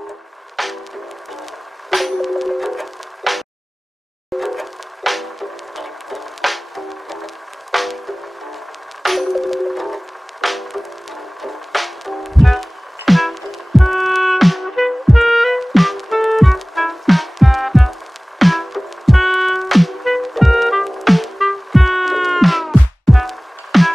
Bye.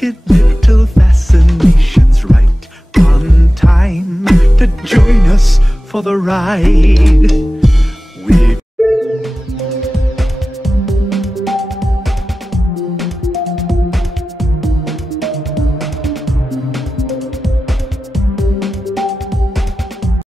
Wicked little fascinations right on time to join us for the ride.